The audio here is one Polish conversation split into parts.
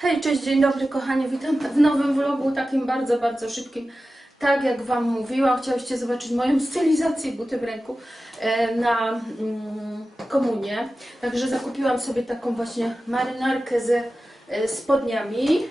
Hej, cześć, dzień dobry kochani, witam w nowym vlogu, takim bardzo, bardzo szybkim. Tak jak Wam mówiłam, chciałyście zobaczyć moją stylizację buty w ręku e, na mm, komunię. Także zakupiłam sobie taką właśnie marynarkę ze e, spodniami.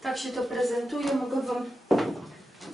Tak się to prezentuje, mogę Wam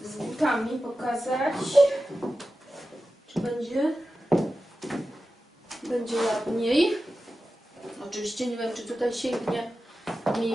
z butami pokazać. Czy będzie? Będzie ładniej. Oczywiście nie wiem, czy tutaj sięgnie mi,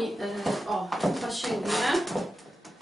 e, o, chyba sięgnie.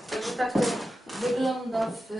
Także tak to wygląda w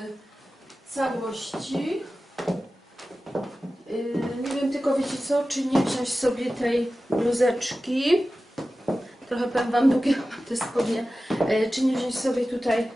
całości. E, Nie wiem tylko, wiecie co, czy nie wziąć sobie tej bluzeczki. Trochę powiem Wam długie te spodnie. E, Czy nie wziąć sobie tutaj, e,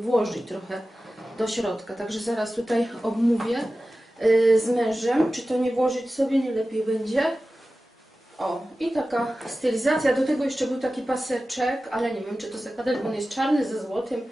włożyć trochę do środka. Także zaraz tutaj obmówię e, z mężem, czy to nie włożyć sobie, nie lepiej będzie. O, i taka stylizacja. Do tego jeszcze był taki paseczek, ale nie wiem, czy to zakładać, bo on jest czarny ze złotym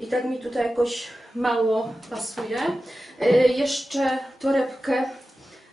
i tak mi tutaj jakoś mało pasuje. Y, jeszcze torebkę,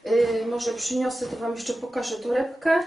y, może przyniosę, to Wam jeszcze pokażę torebkę.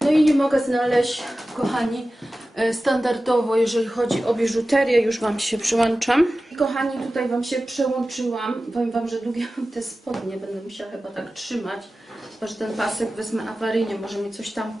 No i nie mogę znaleźć, kochani, y, standardowo, jeżeli chodzi o biżuterię, już Wam się przyłączam. Kochani, tutaj Wam się przełączyłam. Powiem Wam, że długie mam te spodnie, będę musiała chyba tak trzymać. Chyba, że ten pasek wezmę awaryjnie, może mi coś tam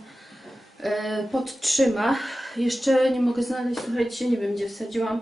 e, podtrzyma. Jeszcze nie mogę znaleźć, słuchajcie, nie wiem gdzie wsadziłam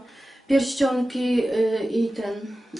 pierścionki e, i ten,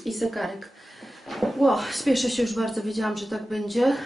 i zegarek. Ło, spieszę się już bardzo, wiedziałam, że tak będzie.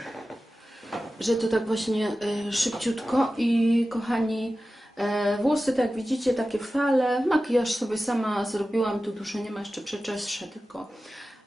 Że to tak właśnie e, szybciutko i kochani, e, włosy tak widzicie, takie fale, makijaż sobie sama zrobiłam, tu dużo nie ma, jeszcze przeczeszę, tylko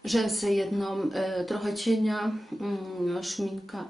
rzęsę jedną, e, trochę cienia, mm, szminka.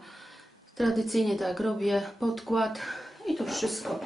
Tradycyjnie tak robię, podkład i to wszystko.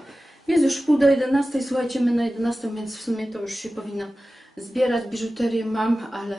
Jest już pół do 11, słuchajcie, my na 11, więc w sumie to już się powinnam zbierać. Biżuterię mam, ale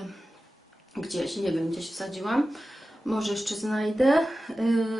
gdzieś, nie wiem, gdzieś wsadziłam. Może jeszcze znajdę e,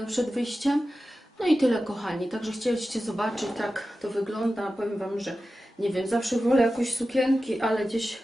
przed wyjściem. No i tyle, kochani. Także chcieliście zobaczyć, tak to wygląda. Powiem Wam, że nie wiem, zawsze wolę jakoś sukienki, ale gdzieś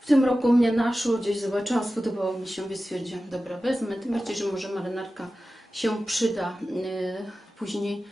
w tym roku mnie naszło, gdzieś zobaczyłam, spodobało mi się, więc stwierdziłam, dobra, wezmę. Tym bardziej, że może marynarka się przyda yy, później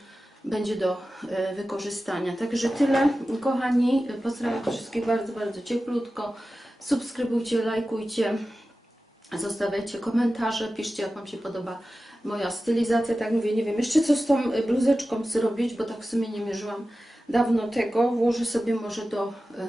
będzie do yy, wykorzystania. Także tyle, kochani. Pozdrawiam wszystkich bardzo, bardzo cieplutko. Subskrybujcie, lajkujcie, zostawiajcie komentarze, piszcie, jak Wam się podoba moja stylizacja. Tak mówię, nie wiem jeszcze co z tą bluzeczką zrobić, bo tak w sumie nie mierzyłam dawno tego. Włożę sobie może do yy,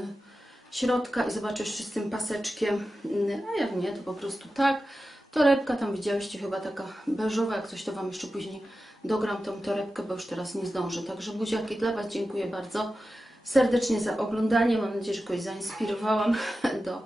środka i zobaczę jeszcze z tym paseczkiem, Mm, a jak nie, to po prostu tak. Torebka tam widziałyście chyba taka beżowa, jak coś to Wam jeszcze później dogram tą torebkę, bo już teraz nie zdążę. Także buziaki dla Was, dziękuję bardzo serdecznie za oglądanie. Mam nadzieję, że kogoś zainspirowałam do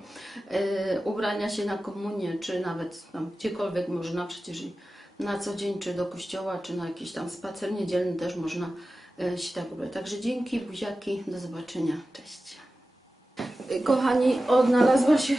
e, ubrania się na komunię, czy nawet tam gdziekolwiek można, przecież na co dzień, czy do kościoła, czy na jakiś tam spacer niedzielny też można e, się tak ubrać. Także dzięki, buziaki, do zobaczenia, cześć. Kochani, odnalazła się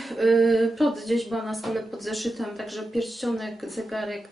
plot gdzieś była na stole pod zeszytem, także pierścionek, zegarek.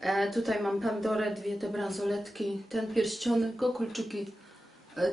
E, tutaj mam Pandorę, dwie te bransoletki, ten pierścionek, gokolczyki e,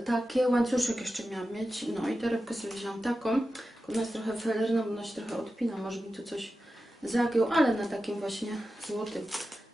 takie, łańcuszek jeszcze miałam mieć. No i torebkę sobie wzięłam taką. Ona jest trochę felerna, bo ona się trochę odpina, może mi tu coś zagiął, ale na takim właśnie złotym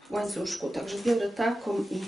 łańcuszku. Także biorę taką i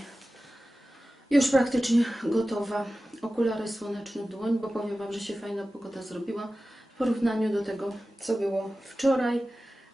już praktycznie gotowa. Okulary słoneczne dłoń, bo powiem Wam, że się fajna pogoda zrobiła w porównaniu do tego, co było wczoraj.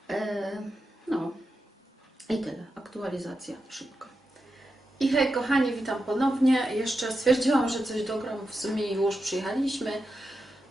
E, no i tyle. Aktualizacja szybko. I hej kochani, witam ponownie. Jeszcze stwierdziłam, że coś dogram. W sumie już przyjechaliśmy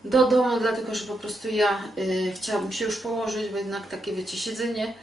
do domu, dlatego że po prostu ja y, chciałabym się już położyć, bo jednak takie wiecie, siedzenie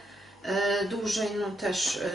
e, dłużej, no też e,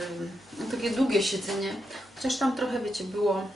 no, takie długie siedzenie. Chociaż tam trochę wiecie było,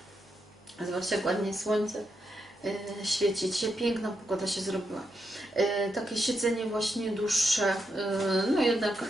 zobaczcie jak ładnie słońce e, świeci. Dzisiaj piękna pogoda się zrobiła. E, takie siedzenie właśnie dłuższe, e, no jednak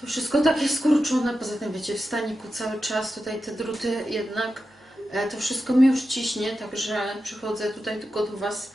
to wszystko takie skurczone, poza tym wiecie, w staniku cały czas, tutaj te druty jednak, e, to wszystko mi już ciśnie, także przychodzę tutaj tylko do Was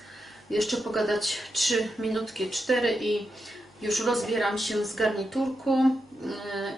jeszcze pogadać 3 minutki, 4 i już rozbieram się z garniturku e,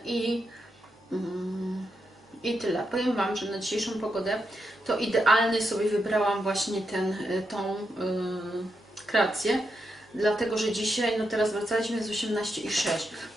i, mm, i tyle. Powiem Wam, że na dzisiejszą pogodę to idealny sobie wybrałam właśnie ten, e, tą kreację, dlatego że dzisiaj, no teraz wracaliśmy z 18,6.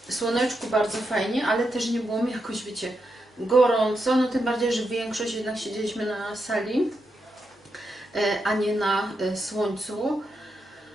Słoneczku bardzo fajnie, ale też nie było mi jakoś, wiecie, gorąco, no tym bardziej, że większość jednak siedzieliśmy na sali. e, a nie na e, słońcu.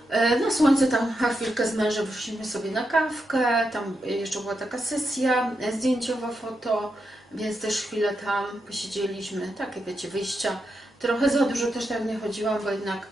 E, Na słońce tam na chwilkę z mężem wyszliśmy sobie na kawkę, tam jeszcze była taka sesja zdjęciowa, foto, więc też chwilę tam posiedzieliśmy, takie wiecie, wyjścia. Trochę za dużo też tak nie chodziłam, bo jednak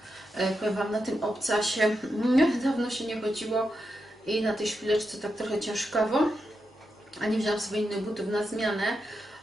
powiem Wam, na tym obcasie dawno się nie chodziło i na tej szpileczce tak trochę ciężkawo, a nie wziąłam sobie innych butów na zmianę,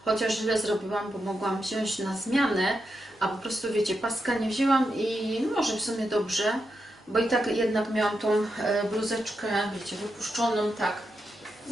chociaż źle zrobiłam, bo mogłam wziąć na zmianę, a po prostu wiecie, paska nie wzięłam i może w sumie dobrze, bo i tak jednak miałam tą e, bluzeczkę, wiecie, wypuszczoną tak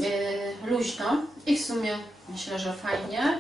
e, luźno i w sumie myślę, że fajnie,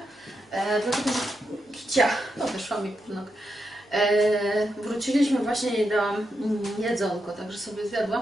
e, dlatego, że kicia, odeszła mi. E, wróciliśmy właśnie do mm, jedzonko, także sobie zjadłam.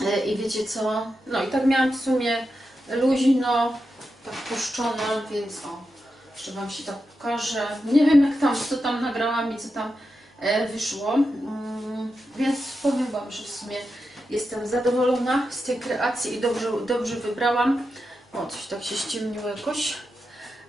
E, I wiecie co? No i tak miałam w sumie luźno, tak puszczoną, więc o, jeszcze Wam się tak pokażę. Nie wiem jak tam, co tam nagrałam i co tam e, wyszło, mm, więc powiem Wam, że w sumie jestem zadowolona z tej kreacji i dobrze, dobrze wybrałam. O, coś tak się ściemniło jakoś.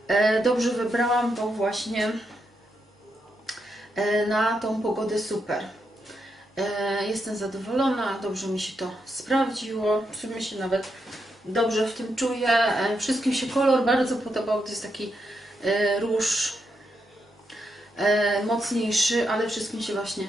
E, dobrze wybrałam, bo właśnie e, na tą pogodę super. E, Jestem zadowolona, dobrze mi się to sprawdziło. W sumie się nawet dobrze w tym czuję. E, Wszystkim się kolor bardzo podobał. To jest taki e, róż e, mocniejszy, ale wszystkim się właśnie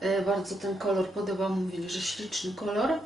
e, bardzo ten kolor podobał. Mówili, że śliczny kolor. E,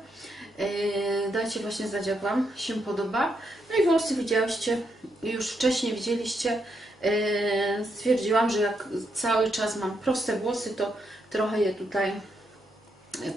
Dajcie właśnie znać, jak Wam się podoba. No i włosy widziałyście, już wcześniej widzieliście. E, Stwierdziłam, że jak cały czas mam proste włosy, to trochę je tutaj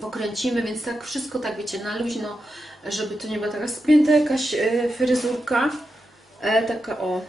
pokręcimy, więc tak wszystko tak wiecie na luźno, żeby to nie była taka spięta jakaś e, fryzurka, e, taka o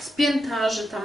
spięta, że tam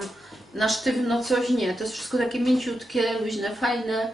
na sztywno coś, nie, to jest wszystko takie mięciutkie, luźne, fajne,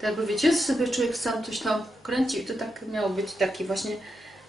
tak jakby wiecie, sobie człowiek sam coś tam kręci i to tak miało być taki właśnie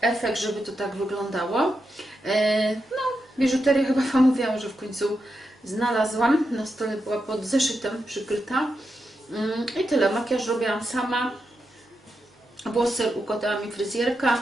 efekt, żeby to tak wyglądało. No, biżuterię chyba Wam mówiłam, że w końcu znalazłam, na stole była pod zeszytem przykryta. Mm, I tyle, makijaż robiłam sama, włosy układała mi fryzjerka.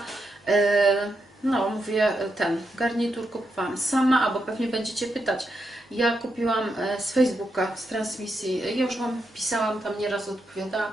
E, No, mówię, ten garnitur kupowałam sama, albo pewnie będziecie pytać. Ja kupiłam e, z Facebooka, z transmisji. Ja już Wam pisałam, tam nieraz odpowiadałam.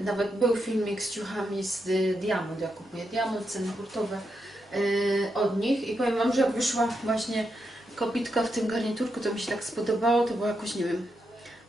Nawet był filmik z ciuchami z y, Diamond. Ja kupuję Diamond, ceny hurtowe e, od nich. I powiem Wam, że jak wyszła właśnie kopitka w tym garniturku, to mi się tak spodobało. To było jakoś, nie wiem,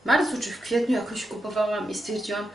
w marcu czy w kwietniu jakoś kupowałam i stwierdziłam,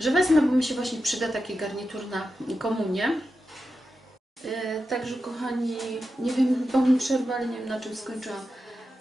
że wezmę, bo mi się właśnie przyda taki garnitur na komunię. E, Także kochani, nie wiem, mam przerwę, ale nie wiem na czym skończyłam,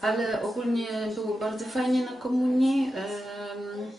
ale ogólnie było bardzo fajnie na komunii. Em,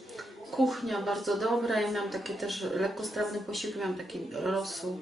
Kuchnia bardzo dobra, ja miałam takie też lekkostrawne posiłki, miałam taki rosół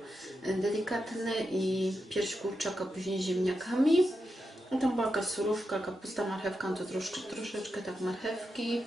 delikatny i pierś kurczaka, później ziemniakami. No tam była jakaś kapusta, marchewka, no to troszkę, troszeczkę tak marchewki.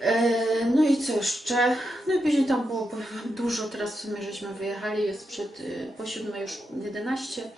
E, No i co jeszcze? No i później tam było dużo, teraz w sumie żeśmy wyjechali, jest przed, y, po 7 już 11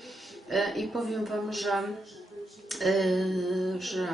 E, i powiem Wam, że, y, że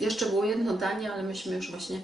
jeszcze było jedno danie, ale myśmy już właśnie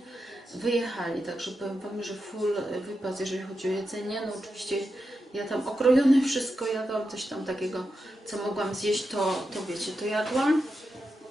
wyjechali, także powiem Wam, że full wypas, jeżeli chodzi o jedzenie, no oczywiście ja tam okrojone wszystko jadłam, coś tam takiego, co mogłam zjeść, to, to wiecie, to jadłam.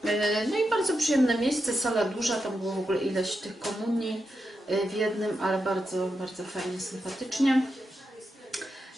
E, No i bardzo przyjemne miejsce, sala duża, tam było w ogóle ileś tych komunii e, w jednym, ale bardzo, bardzo fajnie, sympatycznie.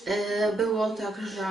E, Było także,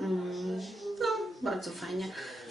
mm, no bardzo fajnie,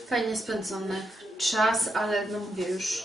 fajnie spędzony czas, ale no mówię już,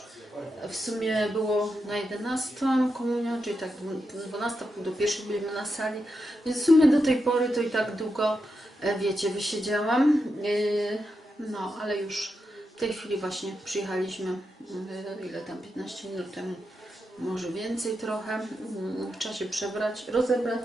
w sumie było na 11 komunia, czyli tak 12, pół do pierwszej byliśmy na sali, więc w sumie do tej pory to i tak długo, e, wiecie, wysiedziałam. E, No, ale już w tej chwili właśnie przyjechaliśmy, ile tam, 15 minut temu, może więcej trochę, mm, w czasie przebrać, rozebrać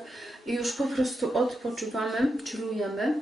i już po prostu odpoczywamy, chillujemy.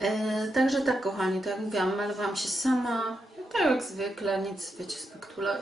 E, także tak, kochani, tak jak mówiłam, malowałam się sama, tak jak zwykle, nic, wiecie,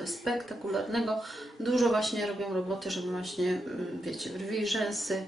spektakularnego. Dużo właśnie robię roboty, żeby właśnie, mm, wiecie, brwi, rzęsy,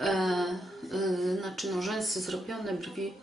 e, e, znaczy no rzęsy zrobione, brwi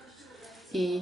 i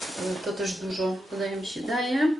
e, to też dużo, wydaje mi się, daje.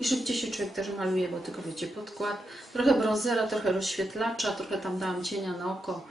I szybciej się człowiek też maluje, bo tylko wiecie, podkład, trochę bronzera, trochę rozświetlacza, trochę tam dałam cienia na oko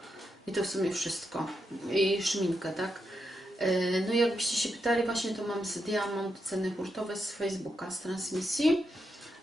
i to w sumie wszystko. I szminkę, tak? E, No i jakbyście się pytali, właśnie to mam z Diamond ceny hurtowe z Facebooka, z transmisji.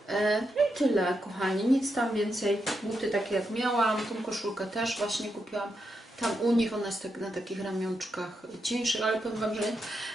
E, No i tyle, kochani. Nic tam więcej. Buty takie jak miałam. Tą koszulkę też właśnie kupiłam. Tam u nich ona jest tak, na takich ramionczkach cieńszych, ale powiem Wam, że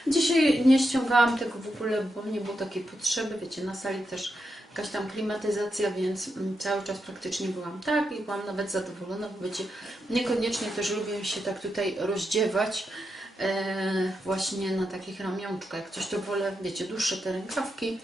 dzisiaj nie ściągałam tego w ogóle, bo nie było takiej potrzeby. Wiecie, na sali też jakaś tam klimatyzacja, więc mm, cały czas praktycznie byłam tak i byłam nawet zadowolona, bo wiecie, niekoniecznie też lubię się tak tutaj rozdziewać właśnie na takich ramionczkach. Coś to wolę, wiecie, dłuższe te rękawki,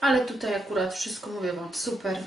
ale tutaj akurat wszystko, mówię Wam, super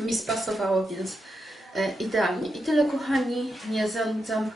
mi spasowało, więc e, idealnie. I tyle, kochani, nie zanudzam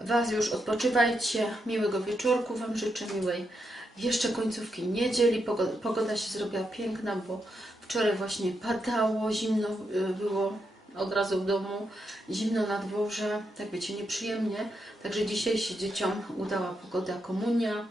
Was już, odpoczywajcie, miłego wieczorku Wam życzę, miłej jeszcze końcówki niedzieli. Pogoda, pogoda się zrobiła piękna, bo wczoraj właśnie padało, zimno y, było od razu w domu, zimno na dworze, tak wiecie, nieprzyjemnie. Także dzisiaj się dzieciom udała pogoda, komunia.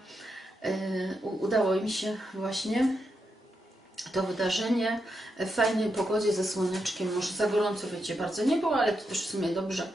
U- Udało im się właśnie to wydarzenie w fajnej pogodzie ze słoneczkiem. Może za gorąco, wiecie, bardzo nie było, ale to też w sumie dobrze.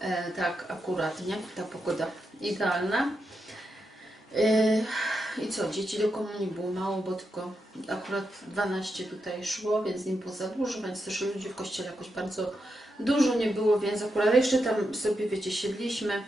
E, tak, akurat, nie? Ta pogoda idealna. E, I co, dzieci do komunii było mało, bo tylko akurat 12 tutaj szło, więc nie było za dużo, więc też ludzi w kościele jakoś bardzo dużo nie było, więc akurat jeszcze tam sobie, wiecie, siedliśmy.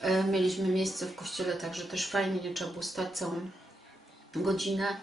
E, mieliśmy miejsce w kościele, także też fajnie, nie trzeba było stać całą godzinę.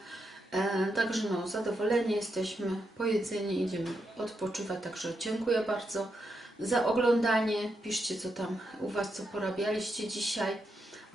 E, także no, zadowoleni jesteśmy, pojedzeni, idziemy odpoczywać, także dziękuję bardzo za oglądanie. Piszcie, co tam u Was, co porabialiście dzisiaj.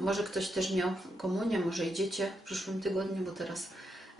Może ktoś też miał komunię, może idziecie w przyszłym tygodniu, bo teraz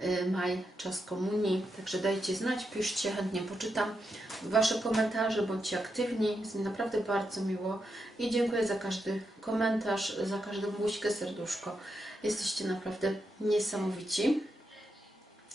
y, maj, czas komunii. Także dajcie znać, piszcie, chętnie poczytam Wasze komentarze, bądźcie aktywni. Jest mi naprawdę bardzo miło i dziękuję za każdy komentarz, za każdą buźkę, serduszko. Jesteście naprawdę niesamowici.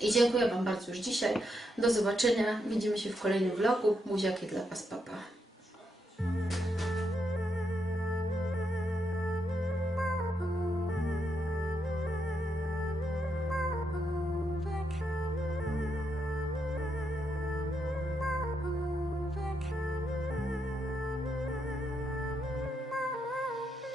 I dziękuję Wam bardzo już dzisiaj. Do zobaczenia. Widzimy się w kolejnym vlogu. Buziaki dla Was, papa.